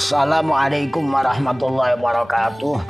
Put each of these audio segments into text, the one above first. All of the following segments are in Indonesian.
Assalamualaikum warahmatullahi wabarakatuh.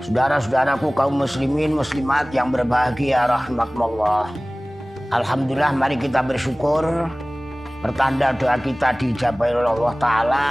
Saudara-saudaraku kaum muslimin muslimat yang berbahagia rahmatullah. Alhamdulillah mari kita bersyukur pertanda doa kita dijabah oleh Allah taala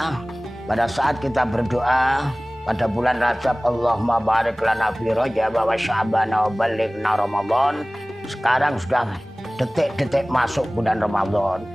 pada saat kita berdoa pada bulan Rajab Allahumma barik lana fi Rajab wa Sya'ban wa ballighna Ramadan. Sekarang sudah detik-detik masuk bulan Ramadan.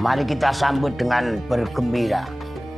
Mari kita sambut dengan bergembira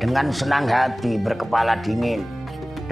dengan senang hati, berkepala dingin,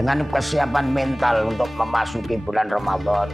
dengan kesiapan mental untuk memasuki bulan Ramadan.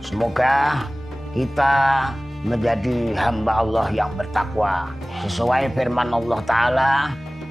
Semoga kita menjadi hamba Allah yang bertakwa sesuai firman Allah taala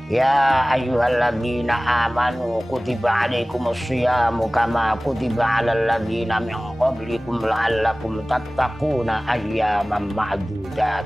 Ya ayyuhalladzina amanu kutiba alaikumus syiyamu kama kutiba alal ladzina min qablikum la'allakum tattaquna ayyaman ma'dudat.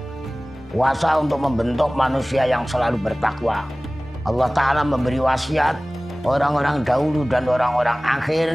Puasa untuk membentuk manusia yang selalu bertakwa. Allah Ta'ala memberi wasiat orang-orang dahulu dan orang-orang akhir.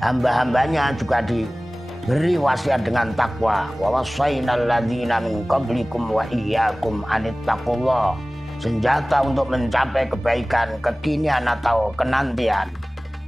Hamba-hambanya juga diberi wasiat dengan takwa. Wa wasainal ladzina min qablikum wa iyyakum anittaqullah. Senjata untuk mencapai kebaikan kekinian atau kenantian.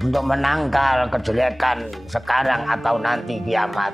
Untuk menangkal kejelekan sekarang atau nanti kiamat.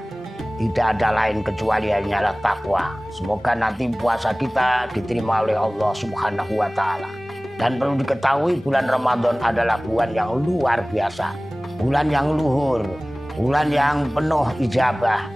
Tidak ada lain kecuali hanyalah takwa. Semoga nanti puasa kita diterima oleh Allah Subhanahu wa taala dan perlu diketahui bulan Ramadan adalah bulan yang luar biasa. Bulan yang luhur. Bulan yang penuh ijabah.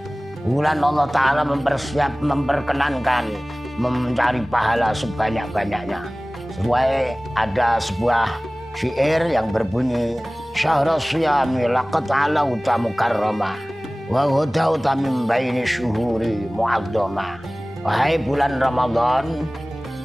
Bulan Allah Ta'ala mempersiap, memperkenankan mencari pahala sebanyak-banyaknya. Sesuai ada sebuah syair yang berbunyi Syahrul siyami laqad ala utamu karrama wa hudau tamim baini syuhuri mu'adzama Wahai bulan Ramadan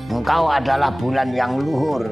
Engkau adalah bulan yang luhur.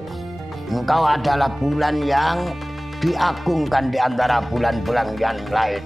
Engkau adalah bulan yang diagungkan di antara bulan-bulan yang lain.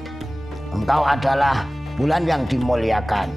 Engkau adalah bulan yang dimuliakan.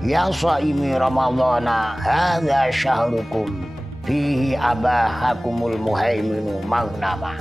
Ya saimi Ramadana hadza syahrukum fihi abahakumul muhaiminu magnama.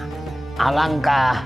Alangkah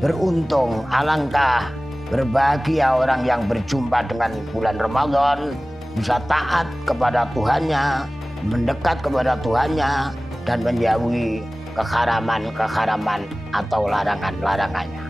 beruntung, alangkah berbahagia orang yang berjumpa dengan bulan Ramadan bisa taat kepada Tuhannya, mendekat kepada Tuhannya dan menjauhi keharaman-keharaman atau larangan-larangannya.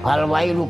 Fal wailu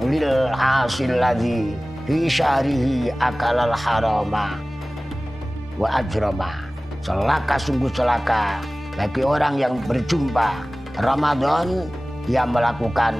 lil hasil ladzi fi syahrihi akalal harama wa ajrama. Celaka sungguh celaka bagi orang yang berjumpa Ramadan yang melakukan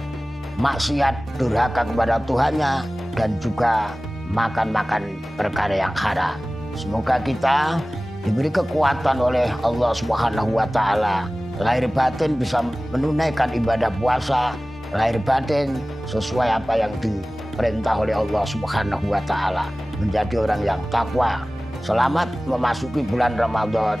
maksiat durhaka kepada Tuhannya dan juga makan-makan perkara yang haram. Semoga kita diberi kekuatan oleh Allah Subhanahu wa taala. Lahir batin bisa menunaikan ibadah puasa, lahir batin sesuai apa yang diperintah oleh Allah Subhanahu wa taala. Menjadi orang yang takwa. Selamat memasuki bulan Ramadan.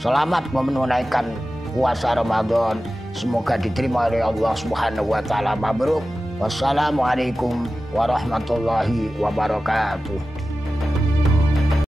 Selamat menunaikan puasa Ramadan. Semoga diterima oleh Allah Subhanahu wa taala. Mabruk. Wassalamualaikum warahmatullahi wabarakatuh.